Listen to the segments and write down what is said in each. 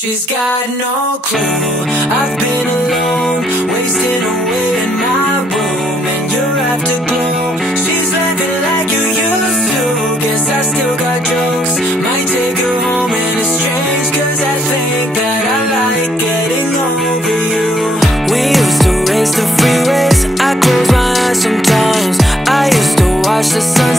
She's got no clue. I've been alone Wasting away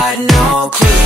got no clue.